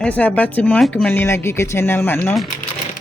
Hai sahabat semua, kembali lagi ke channel Mak Noh.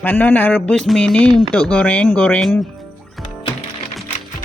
Mak Noh nak rebus mie ni untuk goreng-goreng.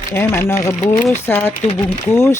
Okay, Mak Noh rebus satu bungkus.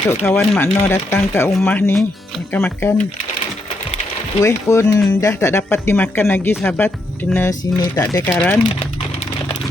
Untuk kawan Mak Noh datang kat rumah ni, makan-makan. Kuih pun dah tak dapat dimakan lagi sahabat, kena sini tak ada karan.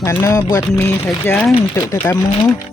Mak Noh buat mie saja untuk tetamu.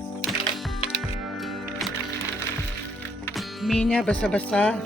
Mie-nya besar-besar,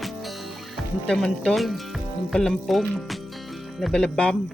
mentul-mentul, lempung-lempung, lebam-lebam.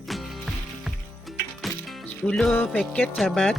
10 paket sahabat.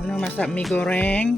Ano masak mie goreng.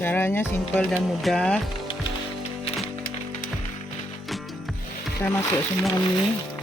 Caranya simple dan mudah. Kita masuk semua mie.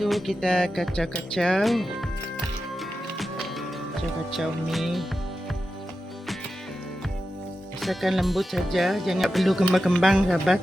Tu kita kacau-kacau. Kacau-kacau mie. Asalkan lembut saja, jangan perlu kembang-kembang sahabat.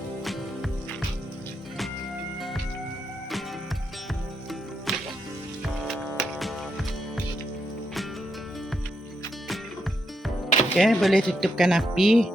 Okey, boleh tutupkan api.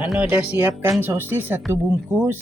Anu dah siapkan sosis satu bungkus,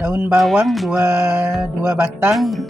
daun bawang dua dua batang,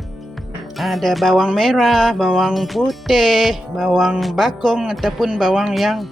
ada bawang merah, bawang putih, bawang bakung ataupun bawang yang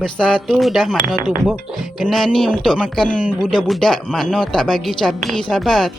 besar tu dah makno tumbuk. Kena ni untuk makan budak-budak, makno tak bagi cabi sahabat.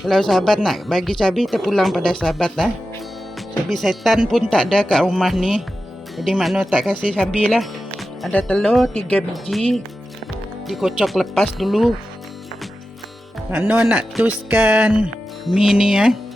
Kalau sahabat nak bagi cabi terpulang pada sahabat lah. Cabi setan pun tak ada kat rumah ni. Jadi makno tak kasih cabi lah. Ada telur 3 biji. Dikocok lepas dulu. Makno nak tuskan mie ni eh.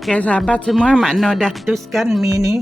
Okay sahabat semua, makno dah tuskan mie ni.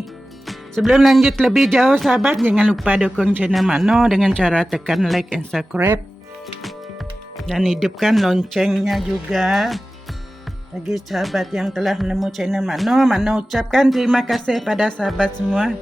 Sebelum lanjut lebih jauh sahabat, jangan lupa dukung channel Makno dengan cara tekan like and subscribe. Dan hidupkan loncengnya juga. Bagi sahabat yang telah menemu channel Makno, Makno ucapkan terima kasih pada sahabat semua.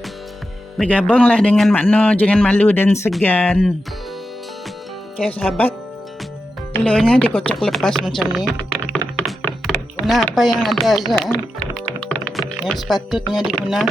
Bergabunglah dengan Makno, jangan malu dan segan. Okay sahabat, telurnya dikocok lepas macam ni. Guna apa yang ada aja eh. Yang sepatutnya diguna.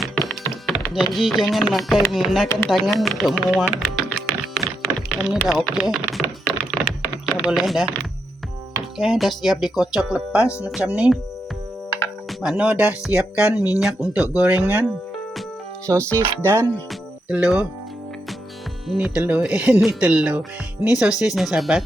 Jadi jangan pakai menggunakan tangan untuk muang. Ini dah okey. Dah boleh dah. Okey, dah siap dikocok lepas macam ni. Mano dah siapkan minyak untuk gorengan, sosis dan telur. Ini telur, eh, ini telur. Ini sosisnya sahabat.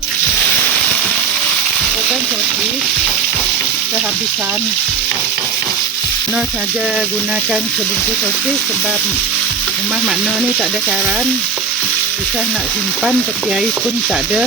Bukan sosis kehabisan. No saja gunakan sebungkus sosis sebab rumah Mak No ni tak ada karan. Susah nak simpan peti air pun tak ada.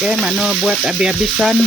Okay, Mak No buat habis-habisan.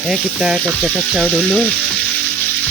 Okay, kita kacau-kacau dulu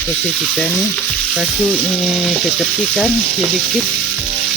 sosis kita ni. Lepas tu ni ketepikan sedikit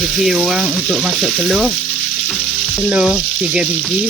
bagi ruang untuk masuk telur. Telur 3 biji.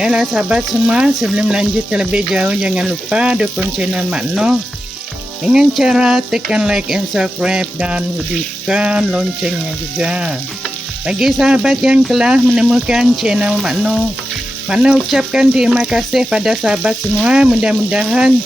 Yalah sahabat semua, sebelum lanjut terlebih jauh jangan lupa dukung channel Mak Noh dengan cara tekan like and subscribe dan hidupkan loncengnya juga. Bagi sahabat yang telah menemukan channel Mak Noh, Mak Noh ucapkan terima kasih pada sahabat semua. Mudah-mudahan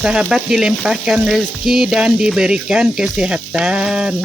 sahabat dilempahkan rezeki dan diberikan kesihatan.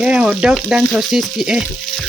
Okay, hotdog dan sosis eh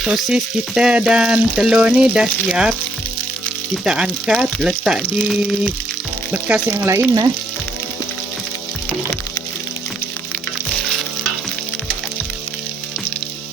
sosis kita dan telur ni dah siap. Kita angkat, letak di bekas yang lain lah.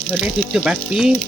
Boleh tutup api.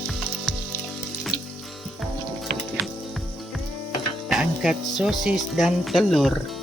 Kita angkat sosis dan telur.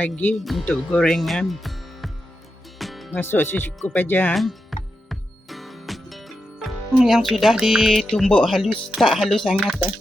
Lagi untuk gorengan Masuk secukup aja. Hmm, Yang sudah ditumbuk halus, tak halus sangat. Eh.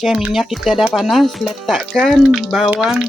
Okay, minyak kita dah panas. Letakkan bawang.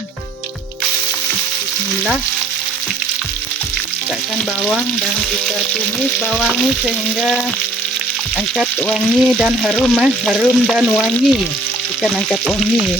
Bismillah. Letakkan bawang dan kita tumis bawang ni sehingga angkat wangi dan harum. Eh. Harum dan wangi. Bukan angkat wangi.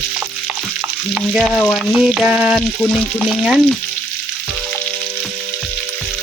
Hingga wangi dan kuning-kuningan.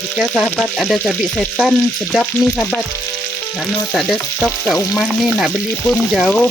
Jika sahabat ada cabai setan, sedap ni sahabat. Makno tak ada stok kat rumah ni, nak beli pun jauh.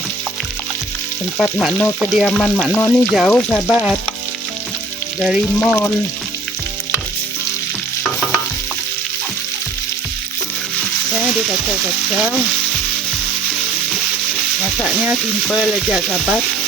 Tempat Makno kediaman Makno ni jauh sahabat. Dari mall. Saya dikacau-kacau. Masaknya simple aja sahabat.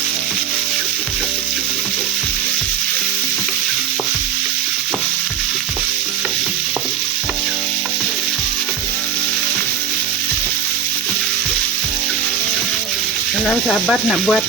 Kalau sahabat nak buat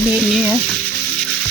mie ni ya,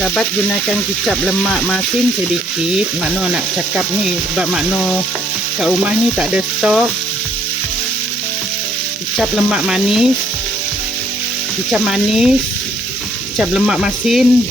sahabat gunakan kicap lemak masin sedikit. Makno nak cakap ni sebab makno kat rumah ni tak ada stok. Kicap lemak manis, kicap manis, kicap lemak masin,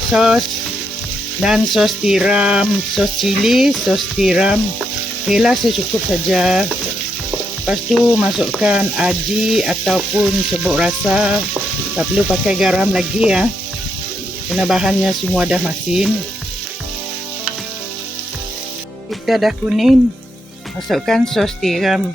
sos dan sos tiram, sos cili, sos tiram. Okeylah secukup saja. Lepas tu masukkan aji ataupun sebut rasa. Tak perlu pakai garam lagi ya. Kena bahannya semua dah masin. Kita dah kuning. Masukkan sos tiram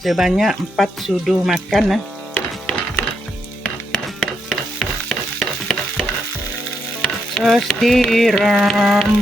sebanyak 4 sudu makan. Eh. Sos tiram.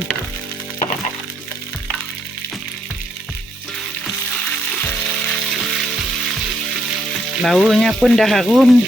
Baunya pun dah harum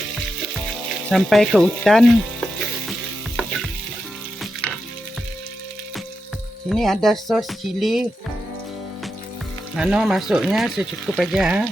sampai ke hutan. Ini ada sos cili. Nano masuknya secukup aja.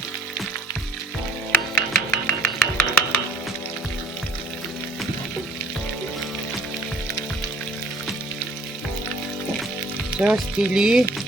Sos cili.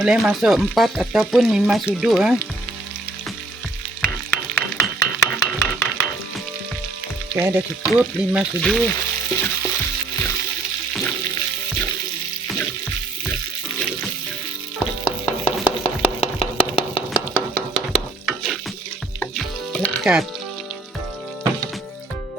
Boleh masuk 4 ataupun 5 sudu ah. Okay, dah cukup 5 sudu. Lekat.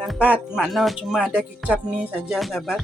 Dapat makna cuma ada kicap ni saja sahabat.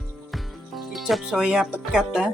Kicap soya pekat ah.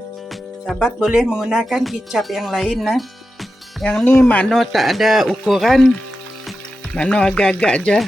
Sahabat boleh menggunakan kicap yang lain lah. Yang ni makno tak ada ukuran. Makno agak-agak je.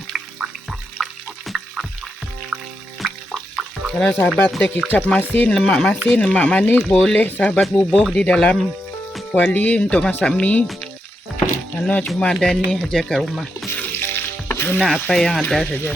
Kalau sahabat ada kicap masin, lemak masin, lemak manis, boleh sahabat bubuh di dalam kuali untuk masak mie. Makno cuma ada ni saja kat rumah. Guna apa yang ada saja.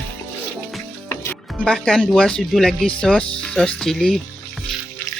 Tambahkan dua sudu lagi sos, sos cili.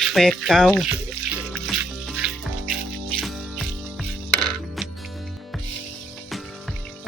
Supaya kau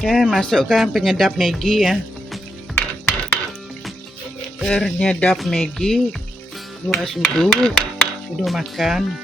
Okay, masukkan penyedap Maggi ya. Penyedap Maggi dua sudu, sudu makan.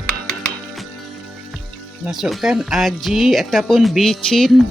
Masukkan aji ataupun bicin.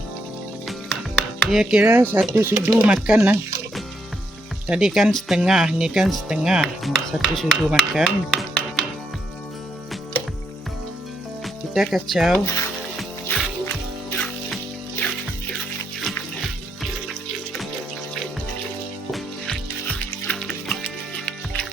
Dia kira satu sudu makan lah. Tadi kan setengah, ni kan setengah. Satu sudu makan. Kita kacau.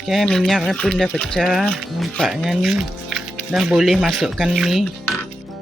Okay, minyaknya pun dah pecah. Nampaknya ni dah boleh masukkan mi.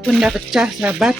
Pun dah pecah sahabat.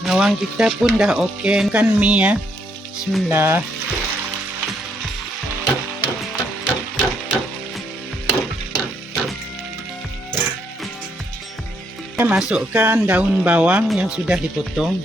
Nawang kita pun dah okey kan mi ya. Bismillah. Kita masukkan daun bawang yang sudah dipotong.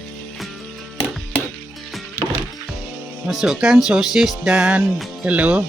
Masukkan sosis dan telur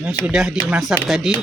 yang sudah dimasak tadi.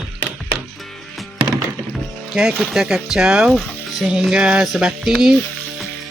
Oke kita kacau sehingga sebati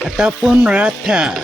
ataupun rata.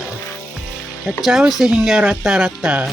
Kacau sehingga rata-rata.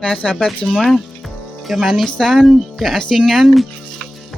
Nah sahabat semua, kemanisan, keasingan,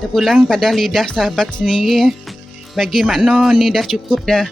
terpulang pada lidah sahabat sendiri. eh. Bagi makna ni dah cukup dah.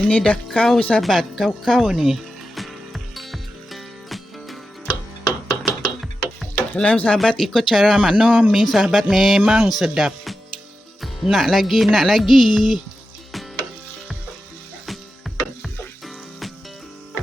Ini dah kau sahabat, kau-kau ni. Kalau sahabat ikut cara makna, mi sahabat memang sedap. Nak lagi, nak lagi.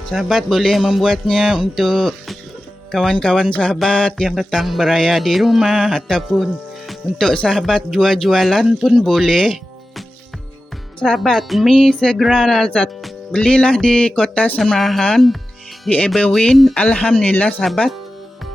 Sahabat boleh membuatnya untuk kawan-kawan sahabat yang datang beraya di rumah ataupun untuk sahabat jual-jualan pun boleh. Sahabat, mi segera lazat. Belilah di kota Semarahan, di Eberwin. Alhamdulillah sahabat.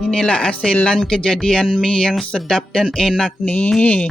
Inilah asilan kejadian mi yang sedap dan enak ni.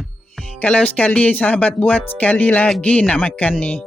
Kalau sekali sahabat buat sekali lagi nak makan ni.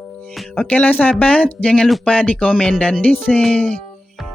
Okeylah sahabat, jangan lupa di komen dan di share.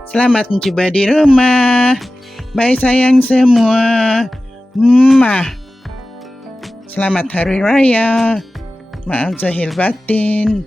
Selamat mencuba di rumah. Bye sayang semua. Mah. Selamat Hari Raya. Maaf zahir batin.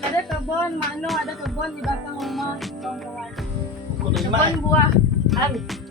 Ada kebun, makno ada kebun di belakang rumah kawan-kawan. Kebun buah. An.